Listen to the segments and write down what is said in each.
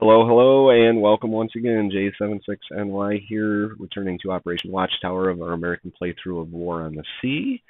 Hello, hello, and welcome once again. J76NY here, returning to Operation Watchtower of our American playthrough of War on the Sea.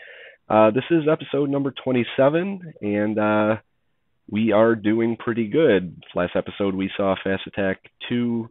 Uh, this is episode number 27, and uh, we are doing pretty good. Last episode, we saw Fast Attack 2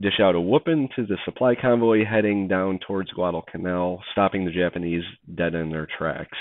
dish out a whooping to the supply convoy heading down towards Guadalcanal, stopping the Japanese dead in their tracks.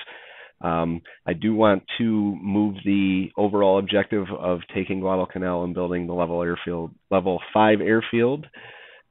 Um, I do want to move the overall objective of taking Guadalcanal and building the level airfield, level five airfield.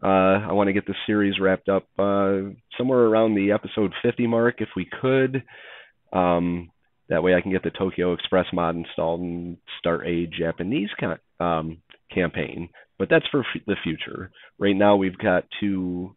Uh, I want to get the series wrapped up uh, somewhere around the episode 50 mark, if we could. Um, that way, I can get the Tokyo Express mod installed and start a Japanese um, campaign. But that's for f- the future. Right now, we've got to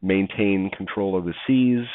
maintain control of the seas,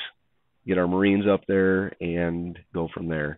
get our Marines up there, and go from there.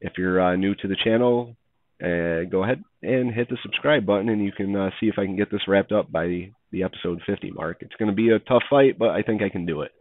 If you're uh, new to the channel, uh, go ahead and hit the subscribe button, and you can uh, see if I can get this wrapped up by the, episode 50 mark. It's going to be a tough fight, but I think I can do it.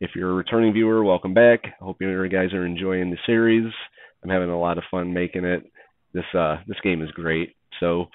If you're a returning viewer, welcome back. I hope you guys are enjoying the series. I'm having a lot of fun making it. This uh, this game is great. So,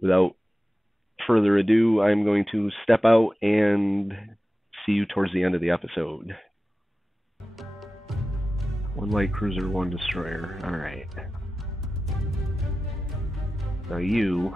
without further ado, I'm going to step out and see you towards the end of the episode. One light cruiser, one destroyer. Alright. Now you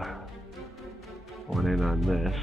want in on this.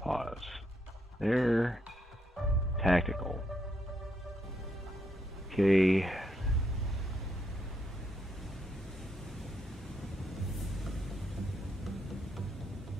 Pause. There. Tactical. Okay.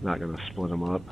Not going to split them up.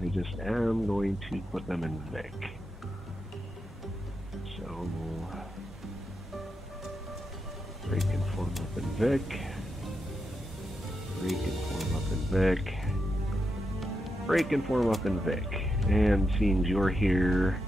I just am going to put them in Vic. So break and form up in Vic. Break and form up in Vic. Break and form up in Vic. And seems you're here.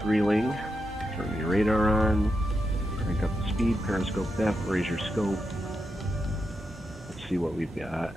Greenling. Turn the radar on. Crank up the speed, periscope depth, raise your scope see what we've got.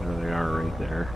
There they are right there.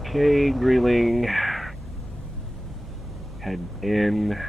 Okay, Greenling. Head in. Let's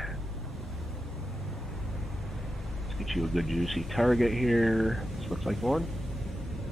get you a good juicy target here. This looks like one.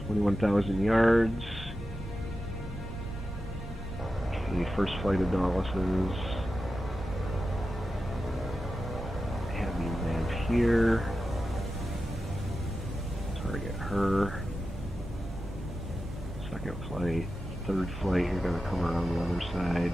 21,000 yards. Okay, first flight of Dauntlesses. Here. Target her. Second flight. Third flight, you're going to come around the other side.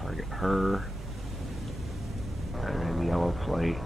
Target her. And then yellow flight.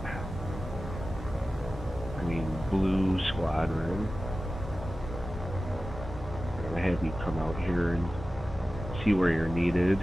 I mean blue squadron. I'm going to have you come out here and see where you're needed.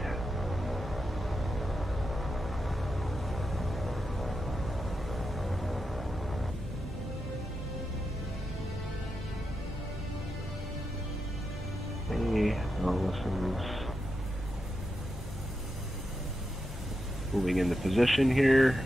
Position here.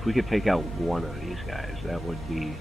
If we could take out one of these guys, that would be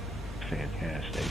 fantastic.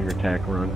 Your attack run.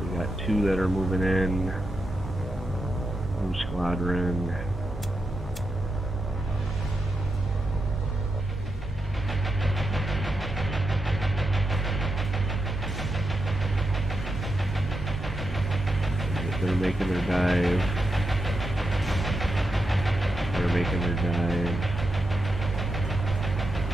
We got two that are moving in. Blue squadron.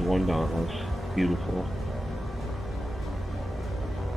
One Dauntless. Beautiful.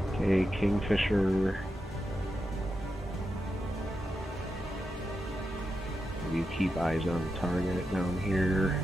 Okay, Kingfisher. You keep eyes on the target down here.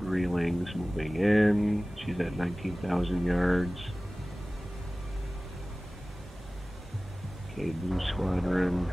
Greenling's moving in. She's at 19,000 yards. Okay, Blue Squadron.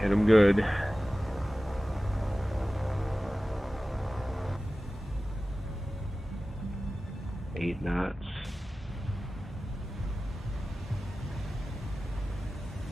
Hit him good. Eight knots.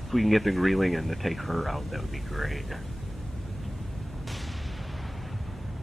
If we can get the Greenling in to take her out, that would be great.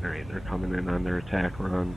Alright, they're coming in on their attack run.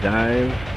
Dive.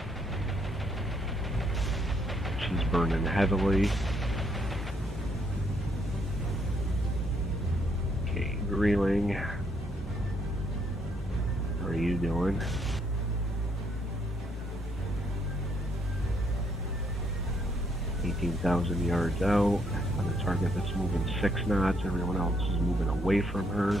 Knots. Everyone else is moving away from her.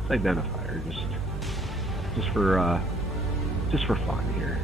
Let's identify her just just for uh just for fun here.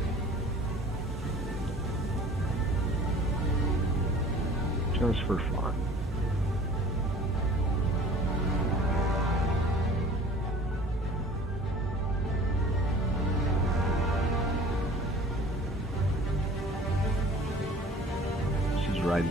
Just for fun.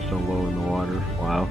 So low in the water. Wow.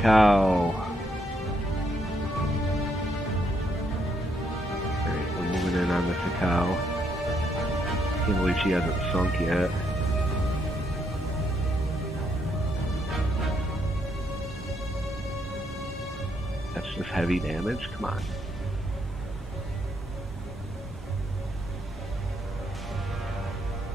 Cow. Alright, we're moving in on the Kako. Can't believe she hasn't sunk yet. That's just heavy damage? Come on.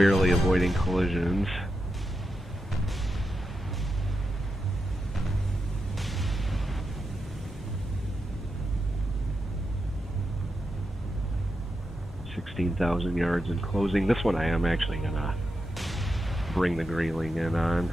Barely avoiding collisions. Sixteen thousand yards in closing. This one I am actually gonna bring the Greenling in on.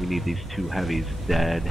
We need these two heavies dead.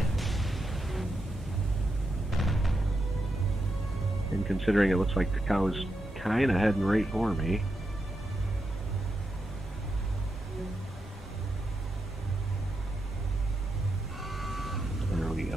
And considering it looks like the cow is kind of heading right for me.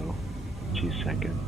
Go. She's second.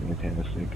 Fantastic.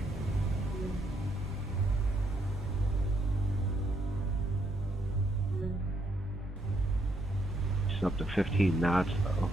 She's up to 15 knots though.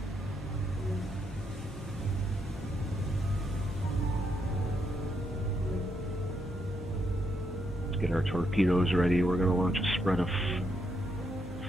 Let's get our torpedoes ready. We're going to launch a spread of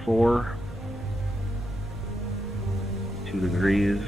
four, two degrees.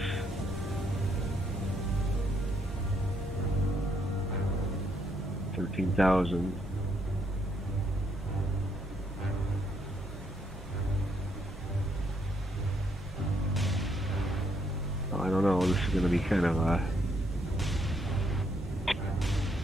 I don't know. This is going to be kind of a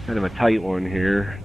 kind of a tight one here.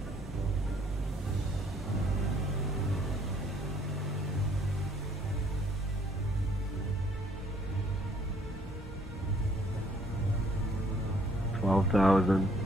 Twelve thousand.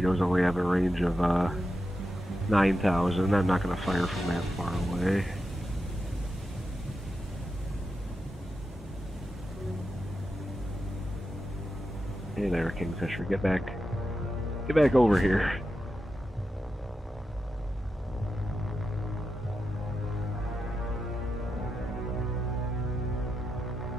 Torpedoes only have a range of uh, 9,000. I'm not going to fire from that far away. Hey there, Kingfisher. Get back. Get back over here.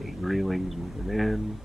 Okay, Greenling's moving in.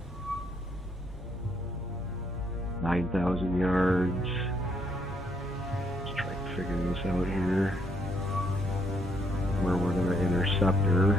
9,000 yards. Let's try to figure this out here. Where we're going to intercept her.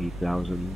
Eight thousand.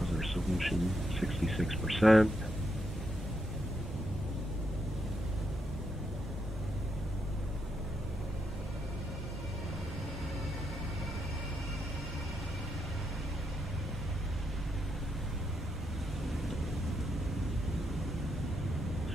Was our solution sixty-six percent?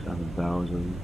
Seven thousand.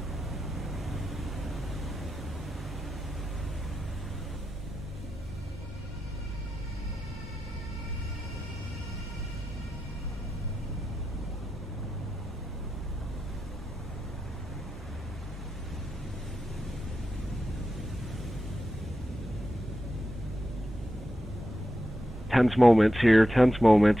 Tense moments here, tense moments.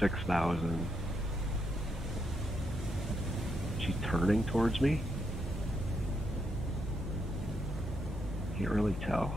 Six thousand. She turning towards me? Can't really tell.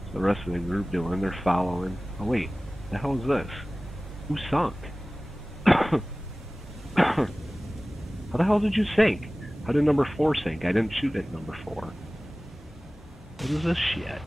What's the rest of the group doing? They're following. Oh wait, the hell is this? Who sunk? How the hell did you sink? How did number four sink? I didn't shoot at number four. What is this shit?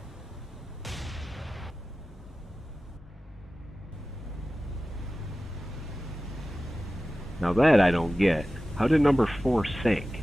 Now that I don't get. How did number four sink?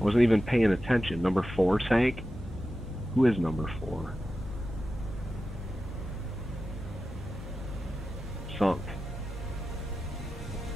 I wasn't even paying attention. Number four sank? Who is number four? Sunk.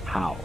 How?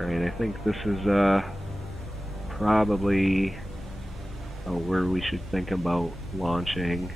Alright, I think this is uh probably uh, where we should think about launching.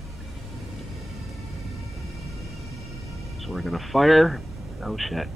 So we're gonna fire. Oh shit.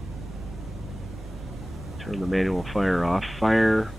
Turn the manual fire off. Fire.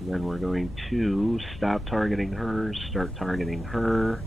And then we're going to stop targeting her, start targeting her.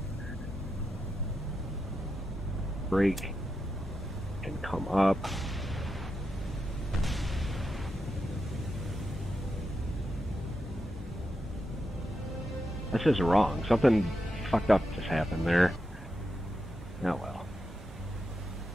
Break and come up. This is wrong. Something fucked up just happened there. Oh well.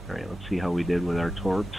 Alright, let's see how we did with our torps.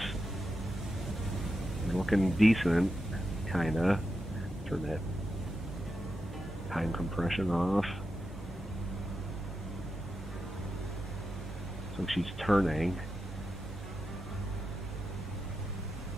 Looking decent, kinda. Turn that time compression off. So she's turning.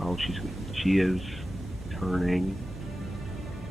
Oh, she's she is turning.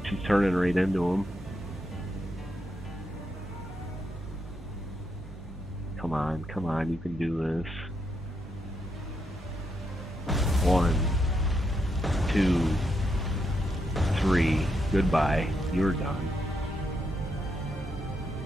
She's turning right into him. On, come on, you can do this. One, two, three. Goodbye. You're done.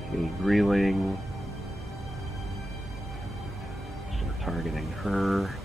Okay, Greenling. targeting her.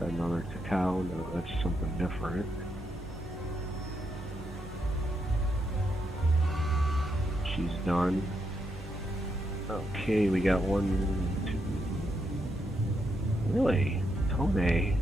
Another Kako, no, that's something different. She's done. Okay, we got one, two. Really? Tone.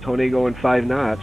Tone going five knots.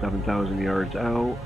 7,000 yards out.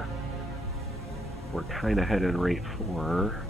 We're kind of headed right for her.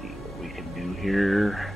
see what we can do here.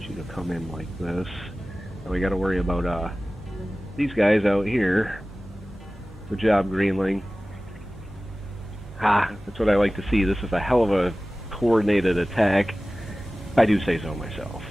She to come in like this. We got to worry about uh, these guys out here. Good job, Greenling. Ah, that's what I like to see. This is a hell of a coordinated attack. I do say so myself.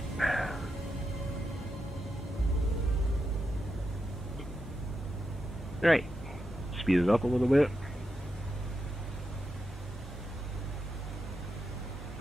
Alright, speed it up a little bit.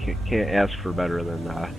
Can't, can't ask for better than uh,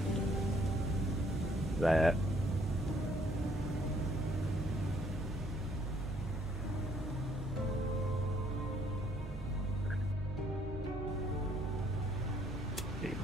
that.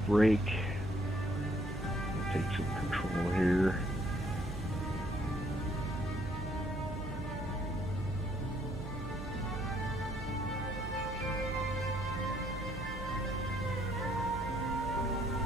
Brake. Take some control here.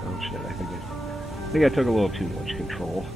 Oh shit, I think I, I think I took a little too much control.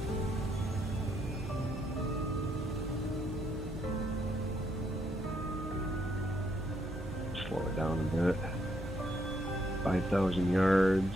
5,000 yards.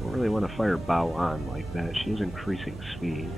Don't really want to fire bow on like that. She is increasing speed.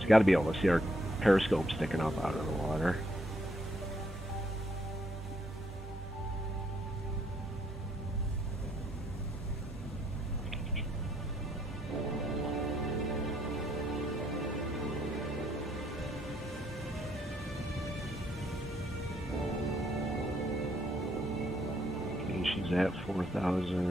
She's got to be able to see our periscope sticking up out of the water.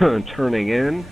turning in.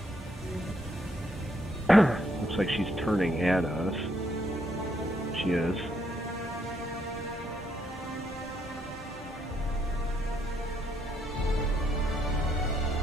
Looks like she's turning at us. She is.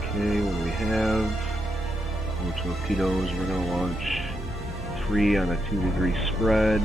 Okay, what do we have? More torpedoes. We're going to launch three on a two degree spread.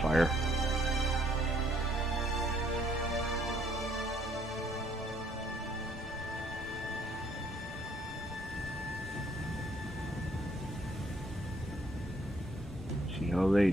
Fire.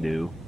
See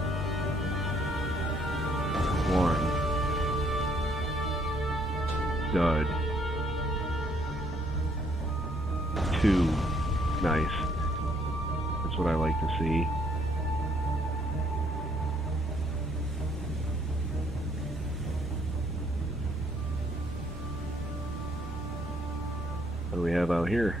have out here?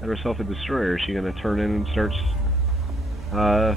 Got herself a destroyer. Is she gonna turn in and start uh,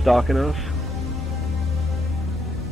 stalking us?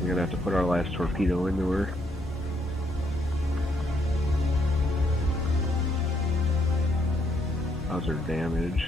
We're gonna have to put our last torpedo into her. How's her damage?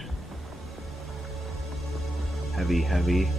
Heavy, heavy.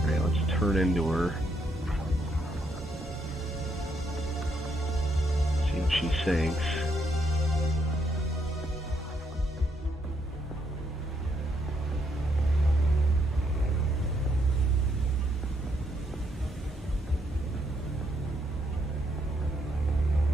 Alright, let's turn into her. If she sinks.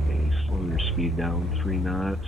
Okay, slow your speed down three knots.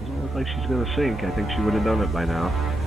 Doesn't look like she's gonna sink. I think she would have done it by now.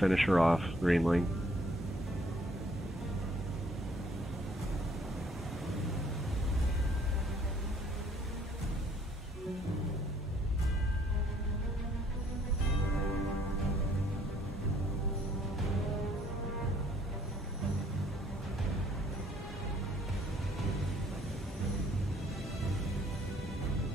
Finish her off, Greenling.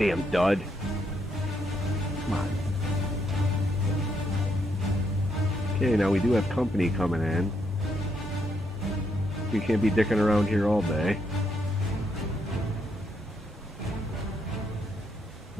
Goddamn dud. Come on. Okay, now we do have company coming in. We can't be dicking around here all day.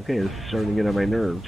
Okay, this is starting to get on my nerves.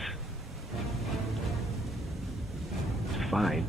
It's fine.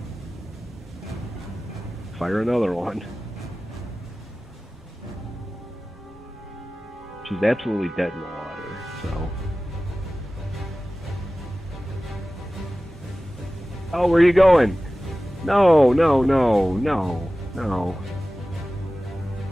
Fire another one. She's absolutely dead in the water, so. Oh, where are you going? No, no, no, no, no.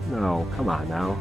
No, come on now.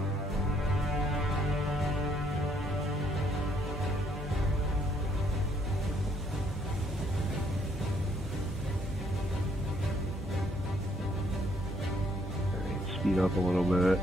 speed up a little bit.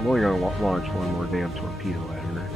I'm only going to launch one more damn torpedo at her.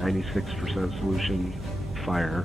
96% solution fire.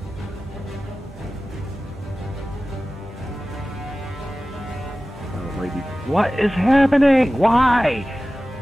Uh, Might be. What is happening? Why?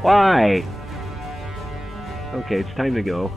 Why? Okay, it's time to go.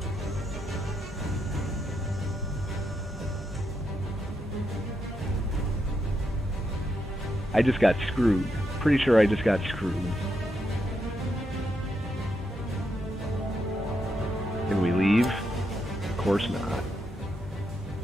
I just got screwed. Pretty sure I just got screwed.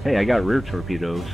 Hey, I got rear torpedoes.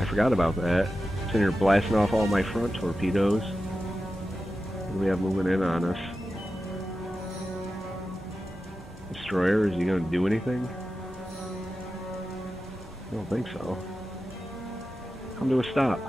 I forgot about that. Sitting here blasting off all my front torpedoes. What do we have moving in on us? Destroyer, is he going to do anything? I don't think so. Come to a stop.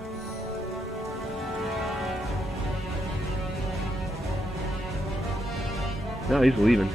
No, he's leaving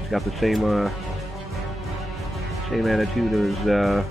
He's got the same uh, same attitude as uh,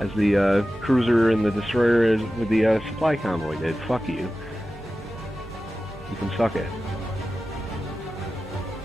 as the uh, cruiser and the destroyer with the uh, supply convoy did. Fuck you. You can suck it.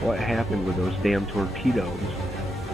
What happened with those damn torpedoes?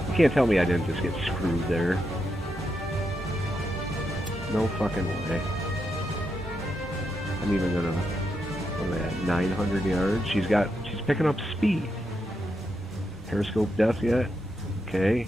You can't tell me I didn't just get screwed there. No fucking way. I'm even gonna at 900 yards. She's got she's picking up speed. Periscope depth yet? Okay.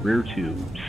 Rear tubes.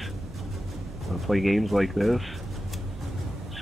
Wanna play games like this?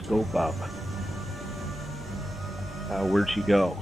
Scope up. Uh, where'd she go?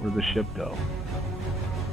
Where'd the ship go?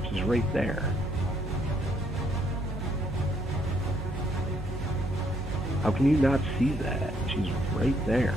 She's right there. How can you not see that? She's right there.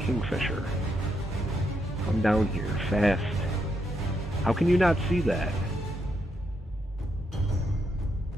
Kingfisher. Come down here, fast. How can you not see that?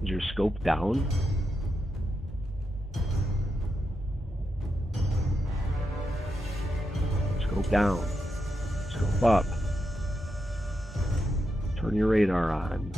Is your scope down? Scope down. Scope up. Turn your radar on.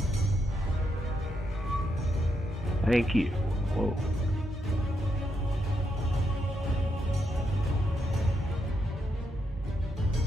Thank you. Whoa.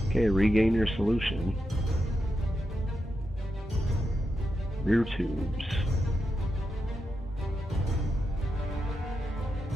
Okay, regain your solution. Rear tubes.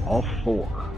All four.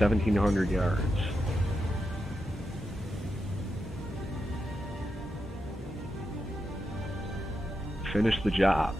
1,700 yards. Finish the job.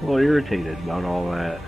A little irritated about all that.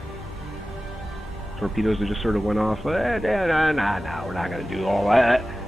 Torpedoes that just sort of went off. Eh, nah, nah, nah, we're not going to do all that.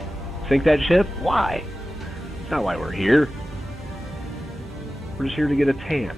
Sink that ship? Why? It's not why we're here. We're just here to get a tan.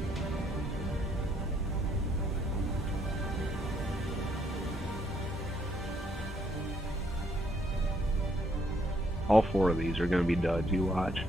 All four of these are going to be duds, you watch.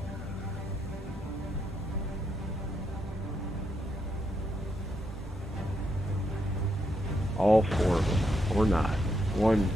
All four of them, or not. One,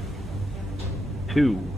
two,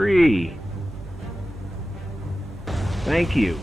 three. Thank you.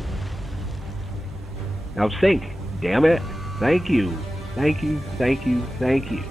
Now sink. Damn it. Thank you. Thank you. Thank you. Thank you.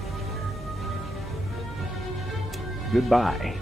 Goodbye.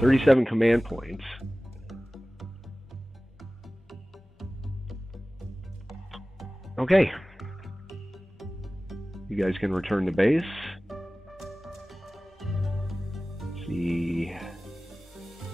37 command points. Okay. You guys can return to base.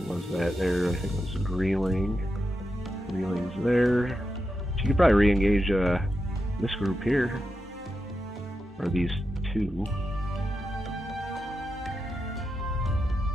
What was that there? I think it was Greenling. Greenling's there. You could probably re-engage uh, this group here. Or these two.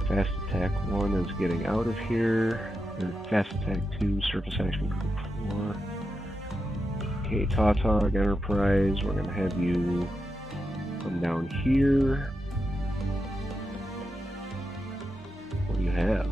Fast attack 1 is getting out of here. Fast attack 2, surface action group 4. Okay, Tautog Enterprise, we're to have you come down here. Have?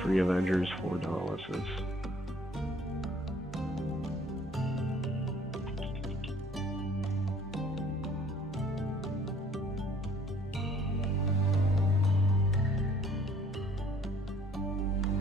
Three Avengers, four Dauntlesses.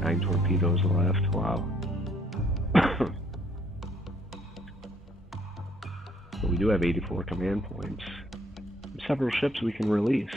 Nine torpedoes left. Wow. but we do have 84 command points. Several ships we can release.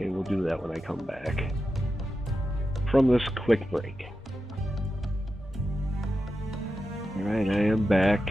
Okay, we'll do that when I come back from this quick break. Alright, I am back.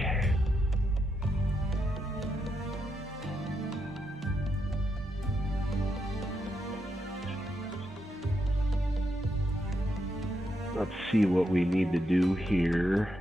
Let's see what we need to do here.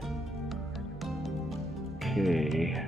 Okay.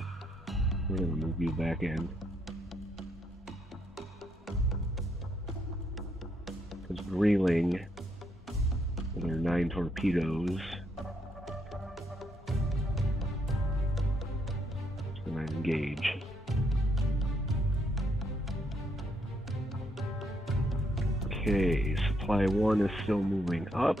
Up.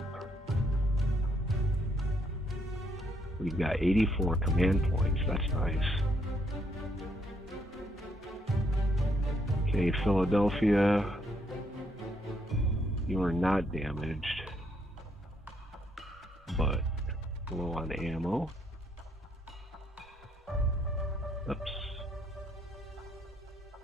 We've got 84 command points. That's nice. Okay, Philadelphia. You are not damaged, but low on ammo. Oops.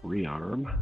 Rearm.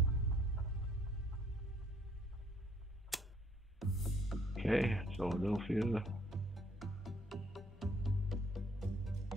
Okay, Philadelphia.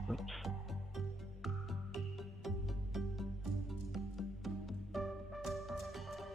Oops.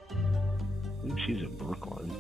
I think she's in Brooklyn.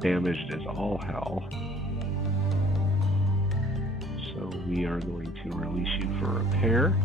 Damaged as all hell. So we are going to release you for repair.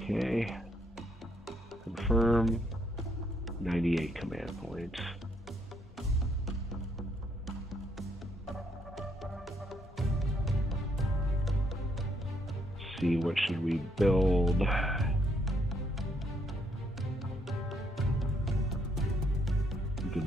Okay. Confirm. 98 command points. see what should we build.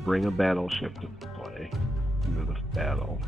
Bring a battleship to play into the battle.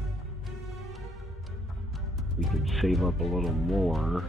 We could save up a little more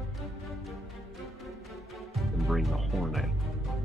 and bring the Hornet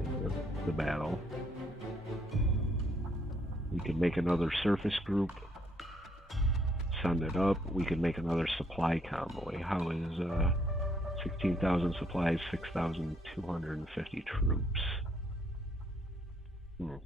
into the battle. We could make another surface group, send it up. We could make another supply convoy. How is uh 16,000 supplies, 6,250 troops. Hmm.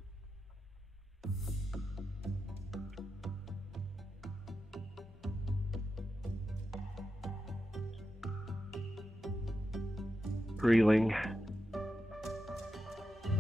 Greenling.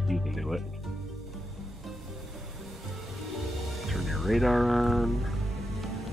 You can do it. Turn your radar on.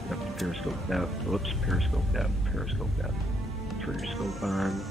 Yep, periscope depth. Whoops, periscope depth, periscope depth Turn your scope on.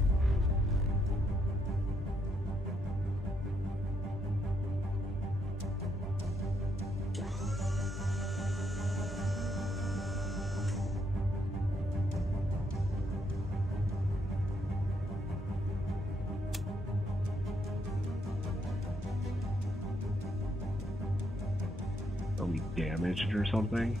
Something.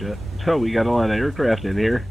Shit. So we got a lot of aircraft in here.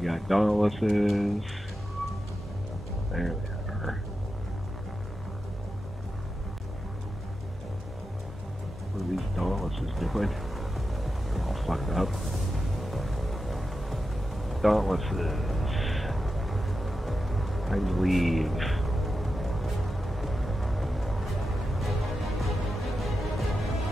We got Dauntlesses.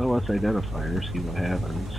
Well, let's identify her, see what happens.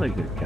Like a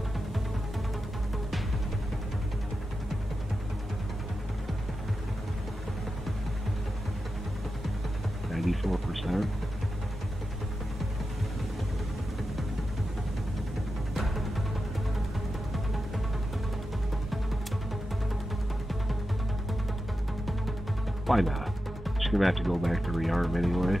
gonna have to go back to rearm anyway.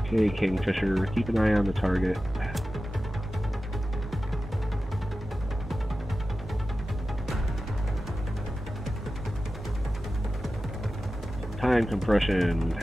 Okay, Kingfisher, keep an eye on the target. Time compression.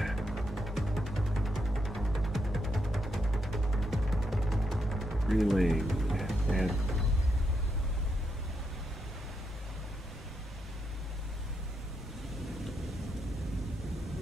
Greenling.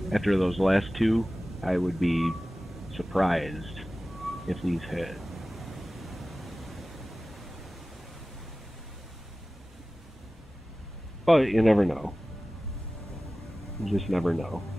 And after those last two, I would be surprised if these hit. But you never know. You just never know.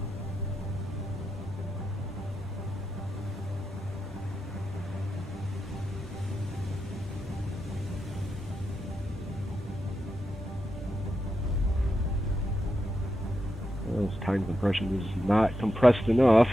Time compression is not compressed enough.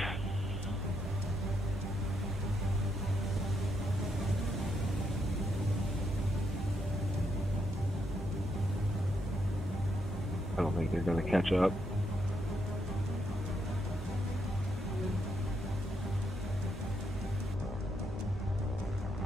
I don't think they're going to catch up.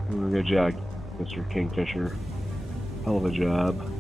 Good job, Mr. Kingfisher. Hell of a job.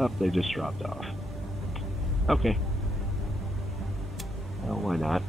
Oh, they just dropped off. Okay. Well, why not?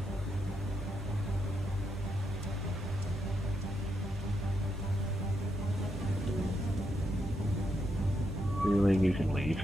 Greenling, you can leave.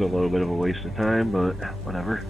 Was a little bit of a waste of time, but whatever.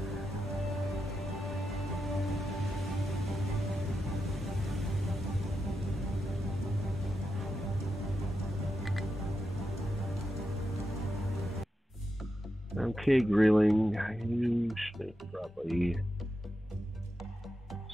Okay, Greenling, you should probably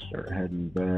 start heading back.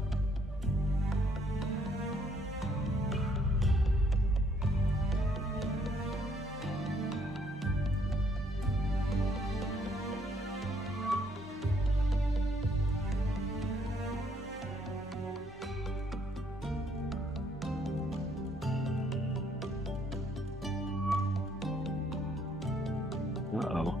Uh-oh.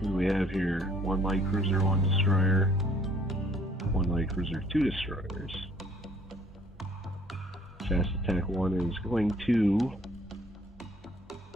Who do we have here? One light cruiser, one destroyer. One light cruiser, two destroyers. Fast attack one is going to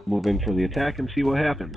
move in for the attack and see what happens.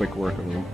quick work of them.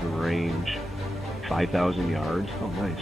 The range, 5,000 yards. Oh, nice.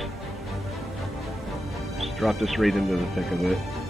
Just drop this right into the thick of it.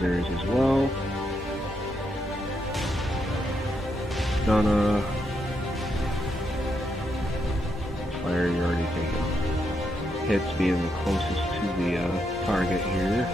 Secondaries as well. Donna. Fire, you're already taking hits being the closest to the uh, target here.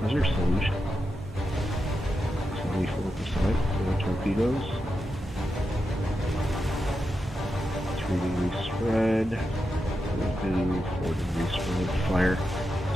How's your solution? 24% for the torpedoes. 3 degree spread. Do 4 degree spread fire.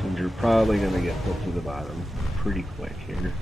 Since you're probably going to get put to the bottom pretty quick here.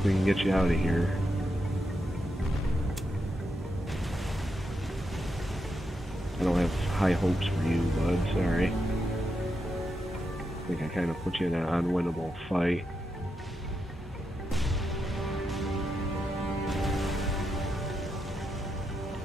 If we can get you out of here. I don't have high hopes for you, bud. Sorry. I think I kind of put you in an unwinnable fight.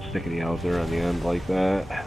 Sticking you out there on the end like that.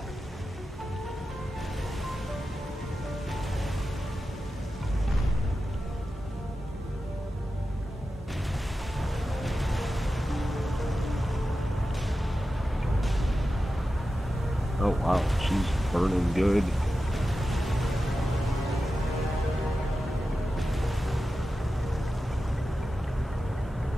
Oh wow, she's burning good.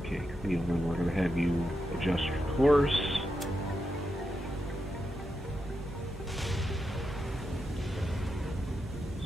Okay, Cleveland, we're gonna have you adjust your course.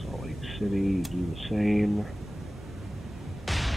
Salt Lake City, do the same.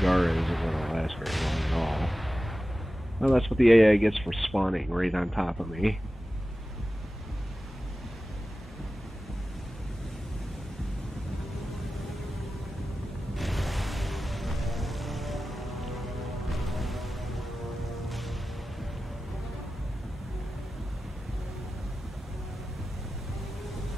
Gara isn't gonna last very long at all. Well, that's what the AI gets for spawning right on top of me.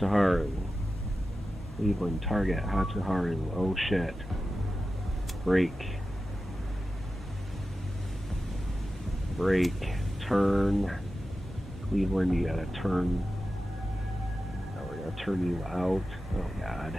Hatsuharu. Cleveland, target, Hatsuharu. Oh shit. Break. Break. Turn. Cleveland, you gotta turn. Oh, we're gonna turn you out. Oh god.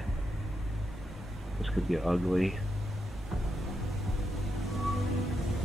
This could get ugly.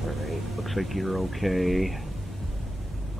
Alright, looks like you're okay.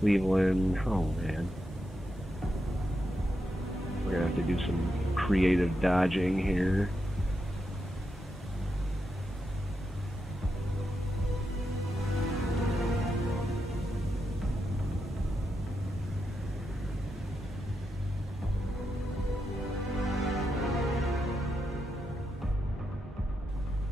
Cleveland. Oh man. We're gonna have to do some creative dodging here.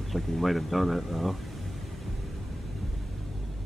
Looks like we might have done it though.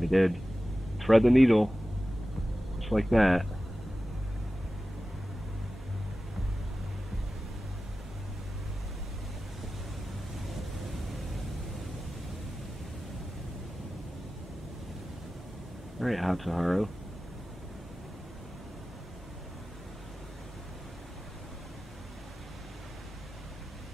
I did. Thread the needle. Like that. Alright, Hatsuharu.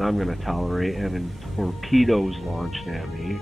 Something I'm going to tolerate having torpedoes launched at me.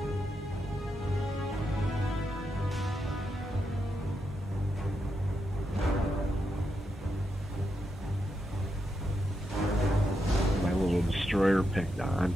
My little destroyer picked on.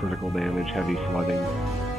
Critical damage, heavy flooding.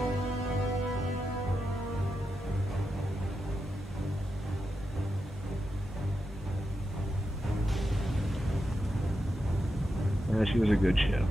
She was a good ship.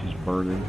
She's burning.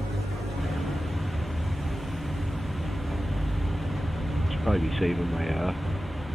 Should probably be saving my uh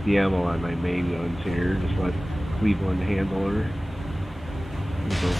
the ammo on my main guns here. Just let Cleveland handle her.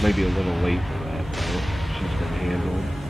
Maybe a little late for that though. She's been handled.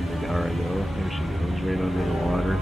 Where'd go? There she goes, right under the water.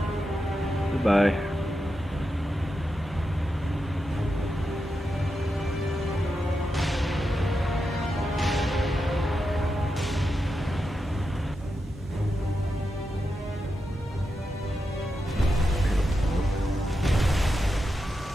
Goodbye.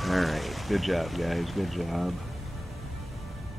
Alright, good job guys, good job.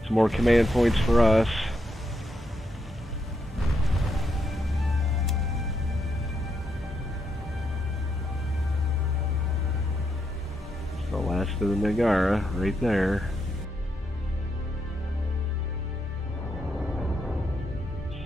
Some more command points for us. Nagara, right there.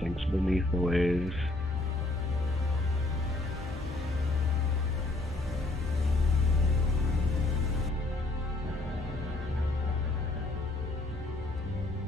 Sinks beneath the waves.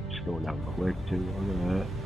Just going down quick too, look at that.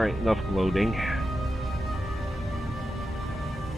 Alright, enough gloating.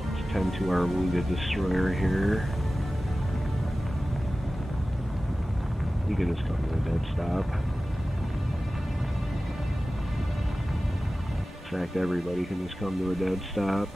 Let's tend to our wounded destroyer here. You can just come to a dead stop. In fact, everybody can just come to a dead stop.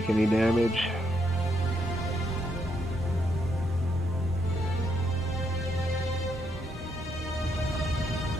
Take any damage?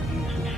Jesus.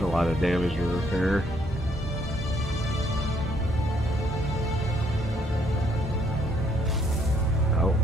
A lot of damage to repair. Oh.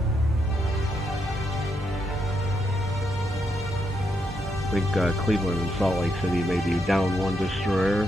I think uh, Cleveland and Salt Lake City may be down one destroyer.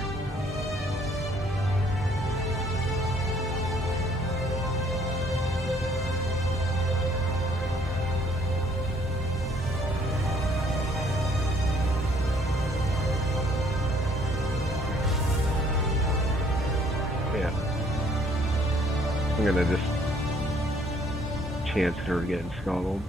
Gonna just chance her getting scuttled.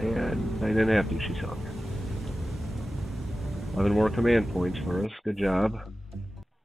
And I didn't have to, she sunk. 11 more command points for us. Good job.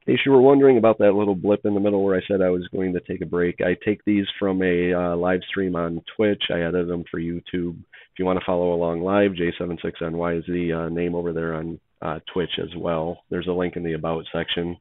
In case you were wondering about that little blip in the middle where I said I was going to take a break, I take these from a uh, live stream on Twitch. I edited them for YouTube. If you want to follow along live, J76NY is the uh, name over there on uh, Twitch as well. There's a link in the About section.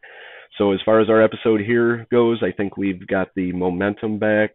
So as far as our episode here goes, I think we've got the momentum back.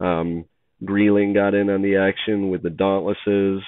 Um, Greenling got in on the action with the Dauntlesses,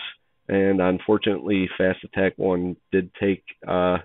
and unfortunately, Fast Attack One did take uh,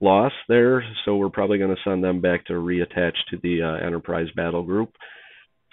loss there, so we're probably going to send them back to reattach to the uh, Enterprise Battle Group.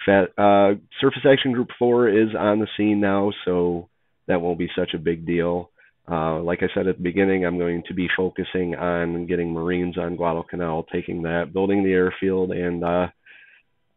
Fat, uh, Surface Action Group 4 is on the scene now, so that won't be such a big deal. Uh, like I said at the beginning, I'm going to be focusing on getting Marines on Guadalcanal, taking that, building the airfield, and uh,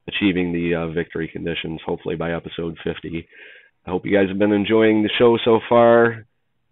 achieving the uh, victory conditions, hopefully by episode 50. I hope you guys have been enjoying the show so far.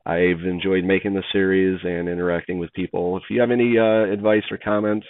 I've enjoyed making the series and interacting with people. If you have any uh, advice or comments,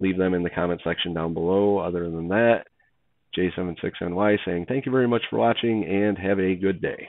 leave them in the comment section down below. Other than that, J76NY saying thank you very much for watching and have a good day.